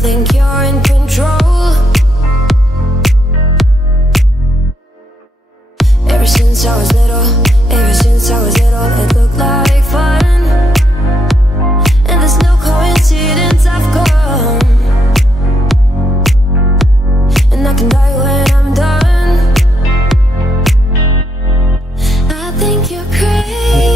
think you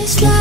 just like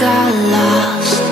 got lost.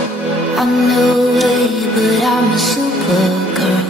I'm no way, but I'm a supergirl.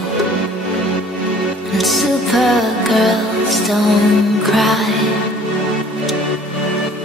And supergirls don't cry.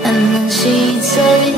And then she'd say,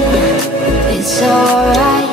It's alright,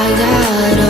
I got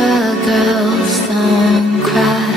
the girls don't cry.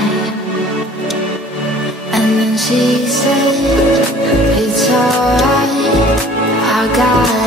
And then she said, It's alright, I got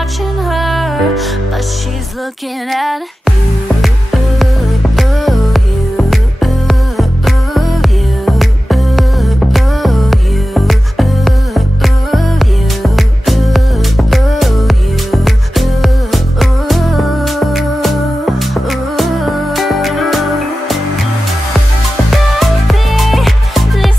watching her, but she's looking at